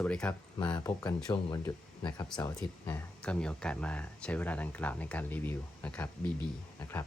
สวัสดีครับ มาพบกันช่วงวันหยุดนะครับเสาร์อาทิตย์นะก็มีโอกาสมาใช้เวลาดังกล่าวในการรีวิวนะครับ BB นะครับ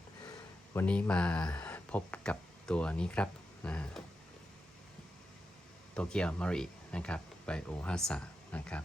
วันนี้มาพบกับตัวนี้ครับนะโตเกียวมารินะครับไบโอฮาสะนะครับ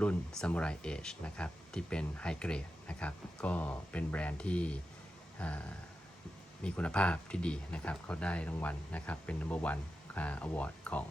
รุ่น Samurai Age นะครับ ที่เป็นไฮเกรดนะครับ ก็เป็นแบรนด์ที่มีคุณภาพที่ดีนะครับเขาได้รางวัลนะครับเป็น number one อ่า award ของ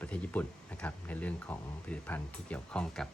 ประเทศญี่ปุ่นนะครับในเรื่องของผลิตภัณฑ์ที่เกี่ยวข้องกับ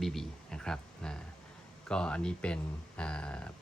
BB นะครับนะก็อันนี้เป็น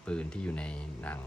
ปืนที่อยู่ในหนัง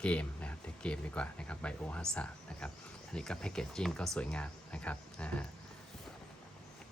เกมนะครับแต่เกมดีกว่านะครับ Bio Hazard นะครับอันนี้ก็แพ c เกจจิ้งก็สวยงามนะครับนะฮะ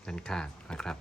ด้านข้างนะครับ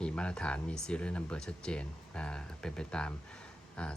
มีมาตรฐานมี serial number ชัดเจนเป็นไปตาม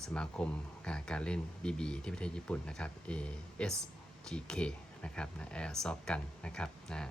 สมาคมการการเล่น BB ที่ประเทศญี่ปุ่นนะครับ ASGK นะครับนะ Airsoft Gun นะครับนะ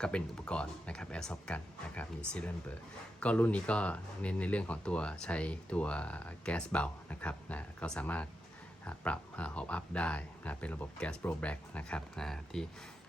ก็เป็นอุปกรณ์นะครับ Airsoft Gun นะครับมี serial number ก็รุ่นนี้ก็เน้นในเรื่องของตัวใช้ตัวแก๊สเบานะครับนะก็สามารถปรับฮอปอัพได้นะเป็นระบบแก๊สโปรแบล็กนะครับนะที่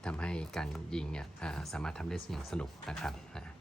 ทำให้การยิงเนี่ยสามารถทำได้อย่างสนุกนะครับนะ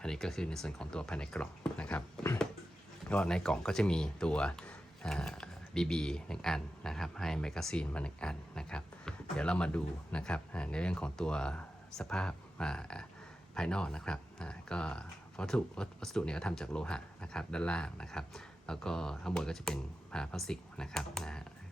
อันนี้ก็คือในส่วนของตัวภายในกล่องนะครับ ก็ในกล่องก็จะมีตัวอ่า BB หนึ่งอันนะครับ ให้แมกกาซีนมาหนึ่งอัน ดี๋ยวเรามาดูนะครับในเรื่องของตัวสภาพภายนอกนะครับก็วัตถุวัสดุเนี่ยก็ทำจากโลหะนะครับด้านล่างนะครับ แล้วก็ข้างบนก็จะเป็นพลาสติกนะครับ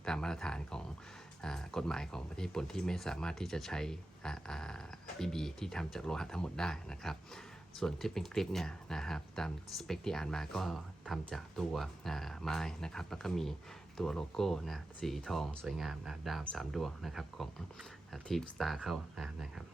ตามมาตรฐานของกฎหมายของประเทศญี่ปุ่นที่ไม่สามารถที่จะใช้อ่าอ่า BB ที่ทำจากโลหะทั้งหมดได้นะครับ ส่วนที่เป็นกริปเนี่ยนะครับตามสเปคที่อ่านมาก็ทำจากตัวไม้นะครับ แล้วก็มี ตัวโลโก้นะสีทองสวยงามนะดาวสามดวงนะครับของทีมสตาร์เข้านะนะครับ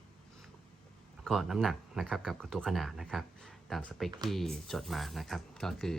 ก็น้ำหนักนะครับกับตัวขนาดนะครับ ตามสเปคที่จดมานะครับ ก็คือ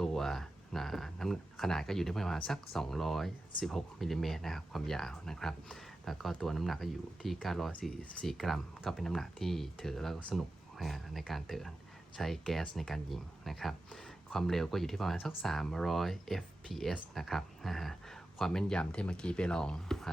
ตัวนะน้ำขนาดก็อยู่ที่ประมาณสัก 216มิลลิเมตรนะครับความยาวนะครับ แล้วก็ตัวน้ำหนักก็อยู่ที่ 944 กรัม ก็เป็นน้ำหนักที่ถือแล้วก็สนุกนะในการถือใช้แก๊สในการยิงนะครับ ความเร็วก็อยู่ที่ประมาณสัก 300 fps นะครับความแม่นยำที่เมื่อกี้ไปลองอ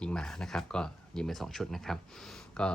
ยิงมานะครับ ก็ยิงไป 2 ชุดนะครับ ก็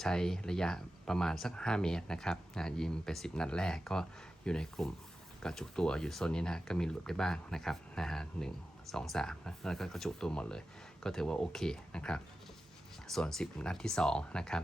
ใช้ระยะประมาณสัก 5 เมตรนะครับยิงไป 10 นัดแรกก็อยู่ในกลุ่มกระจุกตัวอยู่โซนนี้นะก็มีหลุดได้บ้างนะครับนะฮะหนึ่งสองสามนะแล้วก็กระจุกตัวหมดเลย ก็ถือว่าโอเคนะครับ ส่วน 10 นัดที่ 2 นะครับ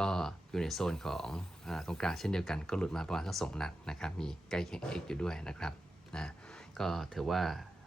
ก็อยู่ในโซนของอตรงกลางเช่นเดียวกัน ก็หลุดมาประมาณสักสองนัดนะครับ มีใกล้เคียง X อยู่ด้วยนะครับนะก็ถือว่า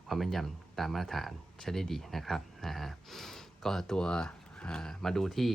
ความแม่นยำตามมาตรฐานใช้ได้ดีนะครับนะฮะก็ตัวมาดูที่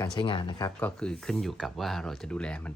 การใช้งานนะครับ ก็คือขึ้นอยู่กับว่าเราจะดูแลมัน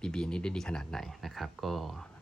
บีบีนี้ได้ดีขนาดไหนนะครับ ก็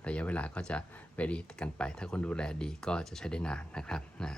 ระยะเวลาก็จะเวรีกันไป ถ้าคนดูแลดีก็จะใช้ได้นานนะครับนะ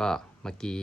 ก็ มื่อกี้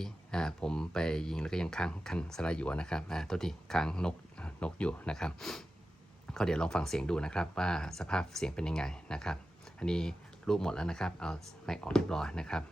ผมไปยิงแล้วก็ยังค้างคันสลด์อยู่นะครับอ่าตัวที่ค้างนกนกอยู่นะครับ ก็เดี๋ยวลองฟังเสียงดูนะครับ ว่าสภาพเสียงเป็นยังไงนะครับ อันนี้รูปหมดแล้วนะครับ เอาแม็กออกเรียบร้อยนะครับ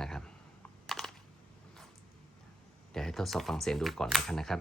นะครับ เดี๋ยวให้ทดสอบฟังเสียงดูก่อนแล้วกันนะครับ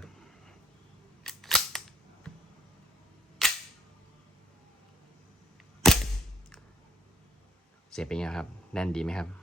เสียงเป็นไงครับ แน่นดีไหมครับ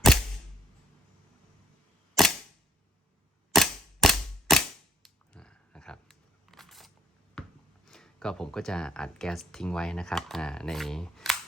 ก็ผมก็จะอัดแก๊สทิ้งไว้นะครับใน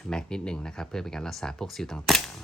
แม็กนิดหนึ่งนะครับ เพื่อเป็นการรักษาพวกซิลต่าง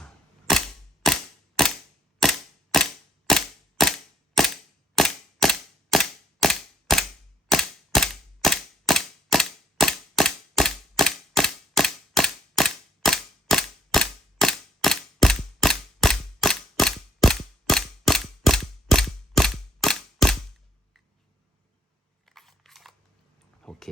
โอเค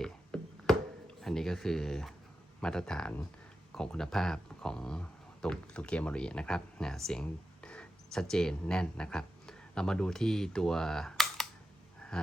อันนี้ก็คือมาตรฐานของคุณภาพของตัวตัวเกียร์มารีนะครับนะเสียงชัดเจนแน่นนะครับ เรามาดูที่ตัวอ,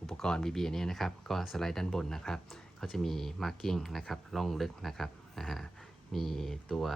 อุปกรณ์ BB อันนี้นะครับ ก็สไลด์ด้านบนนะครับ ก็จะมี marking นะครับร่องลึกนะครับนะฮะมีตัว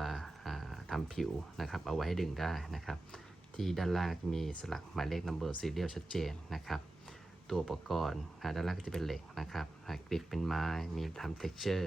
อ่าทำผิวนะครับ เอาไว้ให้ดึงได้นะครับ ที่ด้านล่างจะมีสลักหมายเลข number serial ชัดเจนนะครับ ตัวอุปกรณ์อ่าด้านล่างก็จะเป็นเหล็กนะครับกริปเป็นไม้มีทำ texture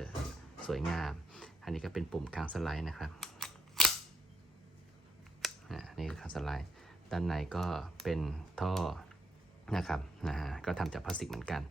สวยงาม อันนี้ก็เป็นปุ่มค้างสไลด์นะครับนี่คือคัสไลด์ ด้านในก็เป็นท่อนะครับนะฮะก็ทำจากพลาสติกเหมือนกัน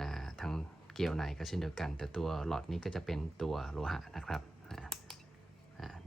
นะทั้งเกลียวในก็เช่นเดียวกัน แต่ตัวหลอดนี้ก็จะเป็นตัวโลหะนะครับนะ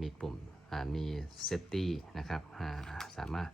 มีปุ่มมีเซฟตี้นะครับสามารถ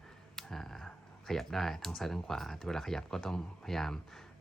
ขยับได้ทั้งซ้ายทั้งขวา แต่เวลาขยับก็ต้องพยายาม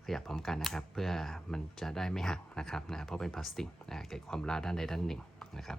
ขยับพร้อมกันนะครับ เพื่อมันจะได้ไม่หักนะครับนะเพราะเป็นพลาสติกนะเกิดความร้าด้านใดด้านหนึ่งนะครับ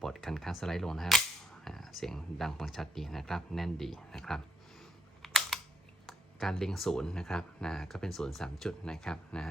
ปลดคันค้างสไลด์ลงนะครับเสียงดังฟังชัดดีนะครับ แน่นดีนะครับ การเล็งศูนย์นะครับนะก็เป็นศูนย์สามจุดนะครับนะ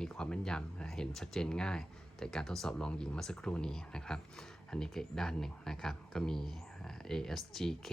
มีความแม่นยำนะเห็นชัดเจนง่ายจากการทดสอบลองยิงเมื่อสักครู่นี้นะครับ อันนี้ก็อีกด้านหนึ่งนะครับ ก็มี ASGK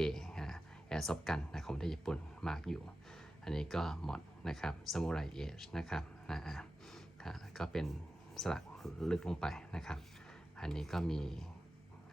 แอร์ซอฟกันนะของประเทศญี่ปุ่นมากอยู่ อันนี้ก็หมอดนะครับ Samurai Edge นะครับนะอ่าอ่าก็เป็นสลักลึกลงไปนะครับ อันนี้ก็มี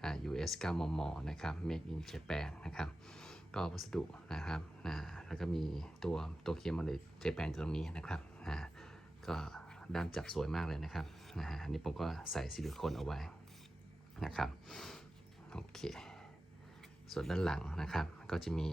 อ่า US 9 มม นะครับ Made in Japan นะครับ ก็วัสดุนะครับนะแล้วก็มีตัวตัวเคียมมาเลยเจแปนตรงนี้นะครับนะก็ด้ามจับสวยมากเลยนะครับนะฮะอันนี้ผมก็ใส่ซิลิโคนเอาไว้นะครับ โอเค ส่วนด้านหลังนะครับ ก็จะมี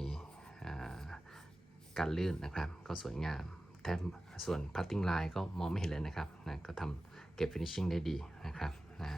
การลื่นนะครับ ก็สวยงามแทบส่วนพัตติ้งไลน์ก็มองไม่เห็นเลยนะครับนะก็ทำเก็บฟินิชชิ่งได้ดีนะครับนะ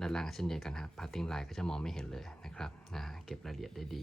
ด้านล่างเช่นเดียวกันครับพัตติ้งไลน์ก็จะมองไม่เห็นเลยนะครับนะเก็บรายละเอียดได้ดี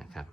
นะครับ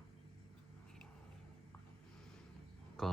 ก็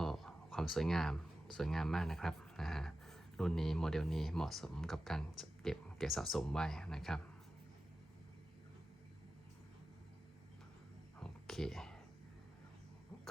ความสวยงามสวยงามมากนะครับนะฮะรุ่นนี้โมเดลนี้เหมาะสมกับการเก็บเก็บสะสมไว้นะครับ โอเค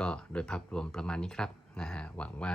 ก็โดยภาพรวมประมาณนี้ครับนะฮะหวังว่า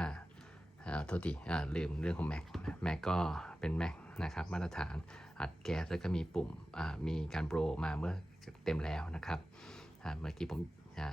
เอ่อโทษทีอ่าลืมเรื่องของแม็กแม็กก็เป็นแม็กนะครับมาตรฐานอัดแก๊สแล้วก็มีปุ่มอ่ามีการโบรมาเมื่อเต็มแล้วนะครับอ่าเมื่อกี้ผมอ่า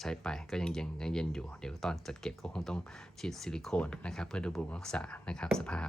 ใช้ไปก็ยังยังยังเย็นอยู่ เดี๋ยวตอนจัดเก็บก็คงต้องฉีดซิลิโคนนะครับ เพื่อดูบำรุรักษานะครับสภาพ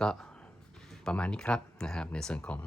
ก็ประมาณนี้ครับนะครับในส่วนของ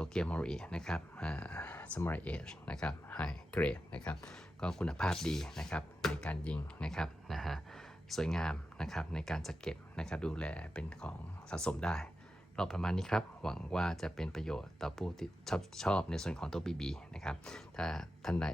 ตัวเกียร์มอรีนะครับสมัยเอชนะครับไฮเกรดนะครับก็คุณภาพดีนะครับในการยิงนะครับนะฮะสวยงามนะครับในการจัดเก็บนะครับดูแลเป็นของสะสมได้เราประมาณนี้ครับ หวังว่าจะเป็นประโยชน์ต่อผู้ที่ชอบชอบในส่วนของตัว BB นะครับ ถ้าท่านไหน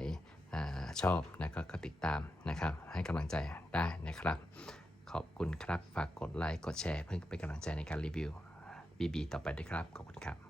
อชอบนะก็ก็ติดตามนะครับ ให้กำลังใจได้นะครับ ขอบคุณครับ ฝากกดไลค์ กดแชร์ เพื่อเป็นกำลังใจในการรีวิว BB ต่อไปด้วยครับ ขอบคุณครับ